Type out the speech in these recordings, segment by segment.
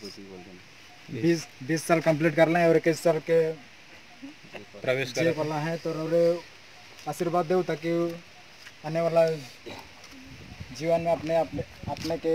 कुछ ही बोल देना। बीस बीस साल कंप्लीट कर लें और इक्कीस साल के प्रवेश वाला है तो और आशीर्वाद दो ताकि आने वाला जीवन में अपने अपने अपने के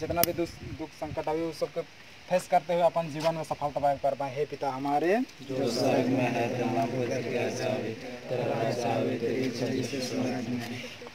जितना भी दुख दुख संकट आवे उस सबके फेस करते हुए अपन जीवन में सफलता पाए कर पाए। हे पिता हमारे जो स्वर्ग में है तेरा पुत्र के आवे तेरा राज आवे तेरी इच्छा जैसे स्वर्ग में।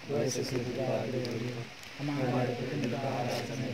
वैसे पर हो हमारे करें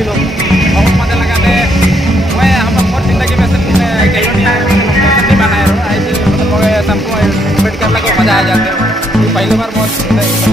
अनुभव करते हुए अपन आया बाबा या तो गर्लफ्रेंड बॉयफ्रेंड सब मन को है प्यार के करा कर पहली बार बहुत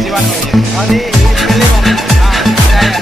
जीवन में हाँ। जी पहली बार। हाँ मज़ा आया।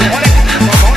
बहुत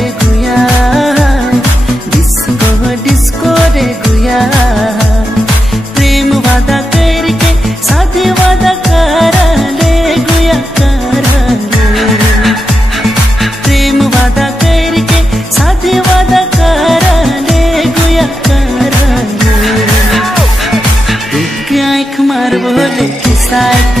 बोले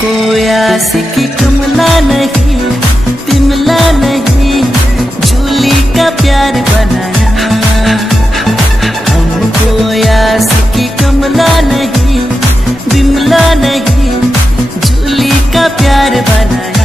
हमको आशिकी कमला नहीं बिमला नहीं, झूली का प्यार बनाया। हमको आशिकी कमला नहीं बिमला नहीं, झूली का प्यार बनाया।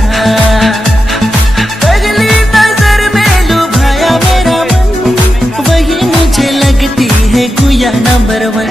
Number one.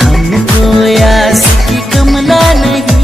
हमको आशिकी कमला नहीं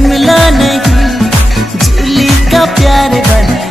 बिमला नहीं। झूली का प्यार बनाया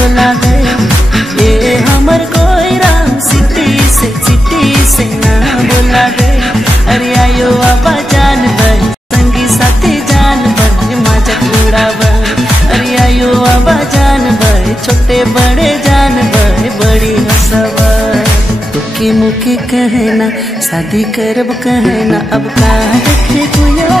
मुखी कहना, शादी करब कहना, अब का देखे गुया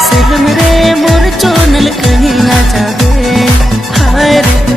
सिलम रे मोर चोनल कहीं ना जावे। हाय रे।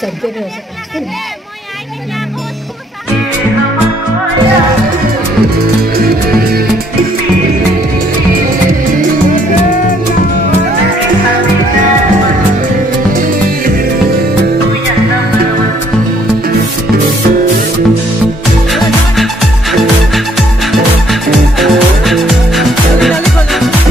સજ્જનો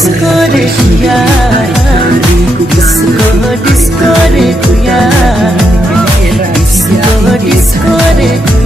disco de tuya Disco, disco Disco, disco